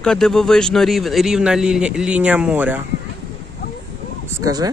яка дивовижно рів, рівна лі, лінія моря. Скажи?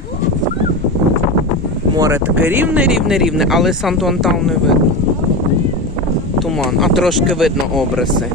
Море таке рівне, рівне, рівне, але Санто-Антал не видно. Туман, а трошки видно обриси.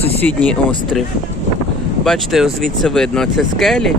Сусідній острів. Бачите, звідси видно. Це скелі,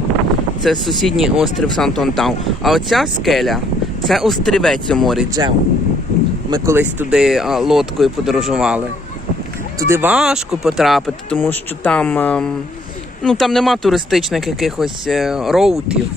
це сусідній острів Санто-Антау. А оця скеля це острівець у морі, Джеу. Ми колись туди лодкою подорожували. Туди важко потрапити, тому що там, ем, ну, там нема туристичних якихось е, роутів,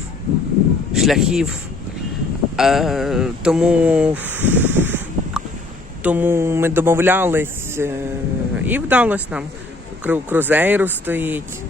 шляхів. Е, тому, тому ми домовлялись е, і вдалося нам. Крузейру стоїть.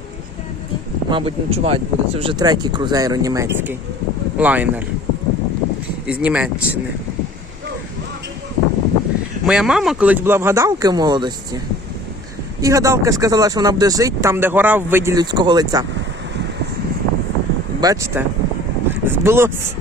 Мабуть, ночувати буде. Це вже третій крузейро німецький. Лайнер. Із Німеччини. Моя мама колись була в гадалки в молодості. І гадалка сказала, що вона буде жити там, де гора в виді людського лиця. Бачите? Збулось.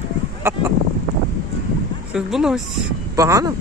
Що збулось? Погано?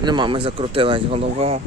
Нема, ми закрутилась голова.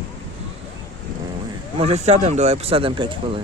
Ой. Може сядемо, давай посадимо 5 хвилин.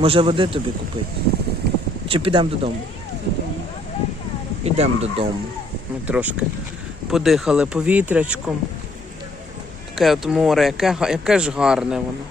Може води тобі купити? Чи підемо додому? Ідемо додому. Ми трошки подихали повітрячком. Таке от море, яке, яке ж гарне воно.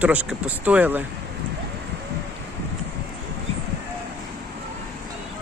Трошки постояли.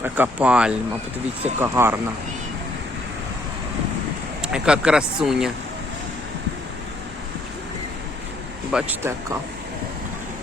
Яка пальма, подивіться, яка гарна. Яка красуня. Бачите, яка.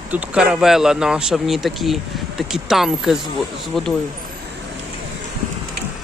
Тут каравела наша, в ній такі, такі танки з, з водою.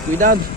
Cuidado.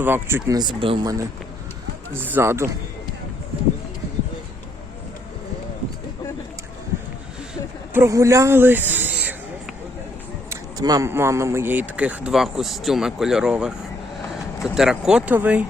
Чувак чуть не збив мене ззаду. Прогулялись. Мам, мами моєї таких два костюми кольорових. Це теракотовий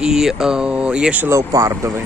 і е, є ще леопардовий.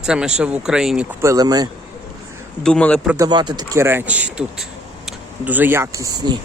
Це ми ще в Україні купили. Ми думали продавати такі речі тут. Дуже якісні.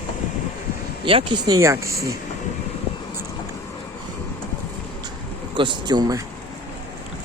Якісні, якісні. Костюми.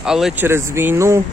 Але через війну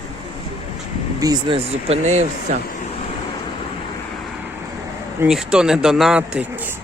бізнес зупинився. Ніхто не донатить.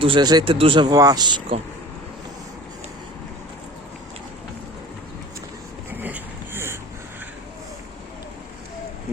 Дуже жити дуже важко.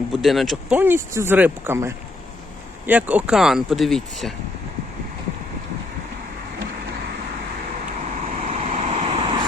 Будиночок повністю з рибками. Як океан, подивіться.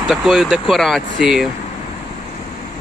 З такою декорацією.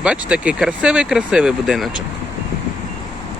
Бачите, який красивий красивий будиночок.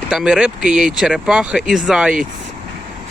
Там і рибки є, і черепаха, і заєць.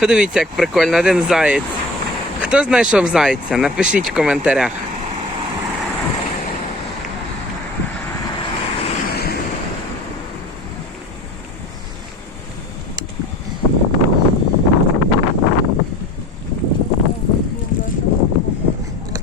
Подивіться, як прикольно, один заєць. Хто знайшов зайця? Напишіть в коментарях.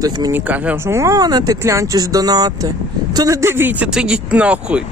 Хтось мені каже, що Мана, ти клянчиш донати. То не дивіться, то йдіть нахуй.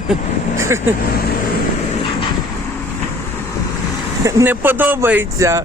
Не подобається.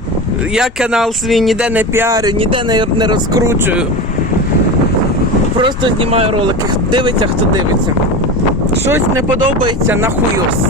Я канал свій ніде не піарю, ніде не, розкручую. Просто знімаю ролики. Дивиться, хто дивиться. Щось не подобається, нахуйос.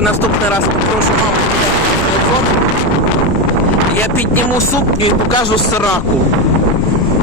Наступний раз попрошу маму телефон. Я підніму сукню і покажу сраку.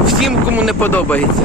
Всім, кому не подобається.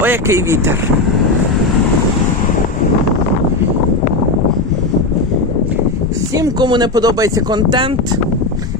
О, який вітер. Всім, кому не подобається контент,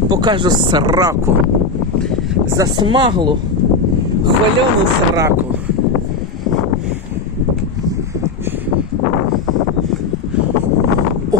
покажу сраку. Засмаглу, хвильову сраку.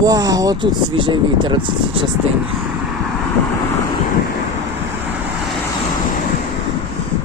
Вау, тут свіжий вітер у цій частині.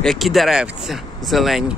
Які деревця зелені.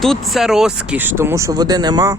Тут це розкіш, тому що води нема.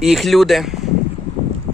Їх люди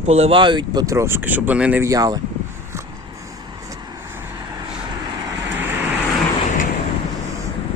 поливають потрошки, щоб вони не в'яли.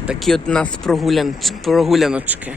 Такі от нас прогулян... прогуляночки.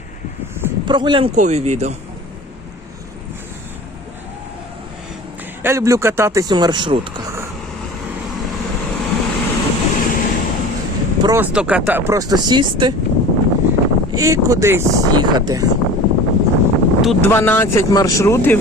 Прогулянкові відео. Я люблю кататись у маршрутках. Просто ката... просто сісти і кудись їхати. Тут 12 маршрутів.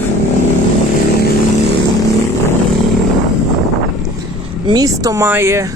Місто має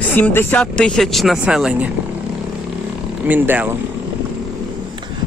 70 тисяч населення. Міндело.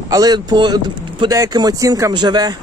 Але по, по деяким оцінкам живе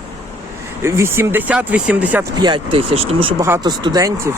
80-85 тисяч, тому що багато студентів,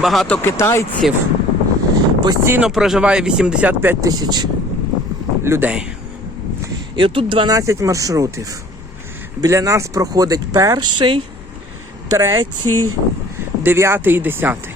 багато китайців. Постійно проживає 85 тисяч людей. І отут 12 маршрутів. Біля нас проходить перший, третій, дев'ятий і десятий.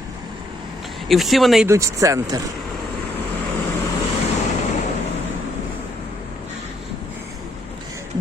І всі вони йдуть в центр.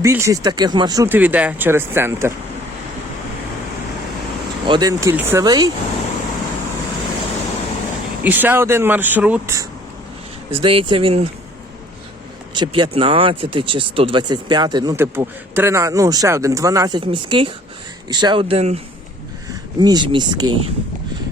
Більшість таких маршрутів йде через центр. Один кільцевий. І ще один маршрут. Здається, він чи 15, чи 125, ну, типу, 13, ну, ще один, 12 міських і ще один міжміський.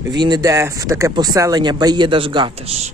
Він іде в таке поселення Баєдаш-Гатеш.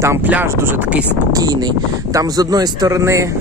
Там пляж дуже такий спокійний. Там з одної сторони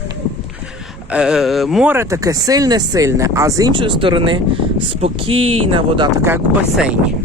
е, море таке сильне-сильне, а з іншої сторони спокійна вода, така як в басейні.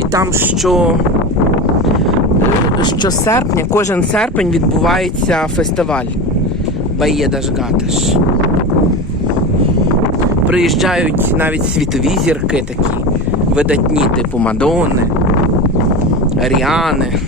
І там що, е, що серпня, кожен серпень відбувається фестиваль Баєдаш-Гатеш. Приїжджають навіть світові зірки такі, видатні, типу Мадонни, Аріани.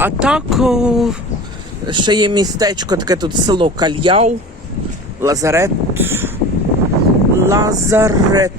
А так ще є містечко, таке тут село Кальяу, Лазарет. Лазарет.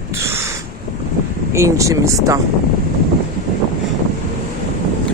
Інші міста.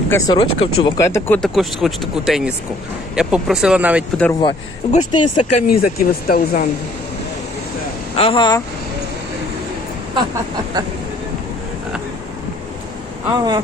Така сорочка в чувака, я таку, також хочу таку теніску. Я попросила навіть подарувати. Essa camisa que você está usando? Ага. Ага.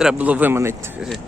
Треба було виманити е,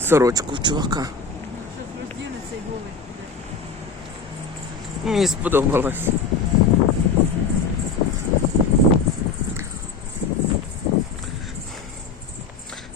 сорочку в чувака. Мені сподобалось.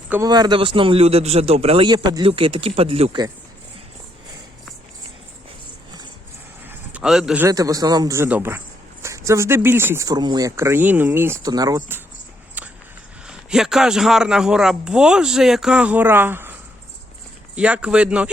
В Кабоверде в основному люди дуже добрі, але є падлюки, такі падлюки. Але жити в основному дуже добре. Завжди більшість формує країну, місто, народ. Яка ж гарна гора, Боже, яка гора! Як видно,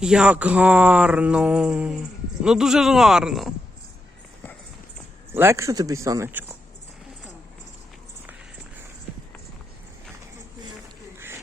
як гарно. Ну дуже гарно. Легше тобі, сонечко?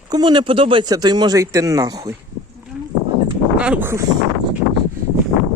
Кому не подобається, той може йти нахуй.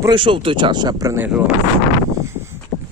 Пройшов той час, що я принижувався.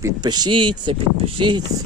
Підпишіться, підпишіться.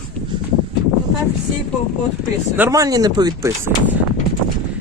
Так всі підписують. Нормальні не повідписуються.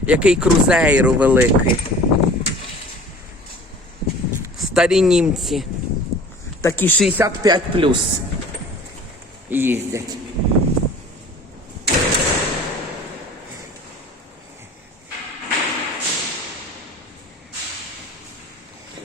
Який крузейру великий. Старі німці. Такі 65 плюс їздять.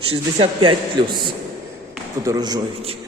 Шістдесят п'ять плюс подорожують.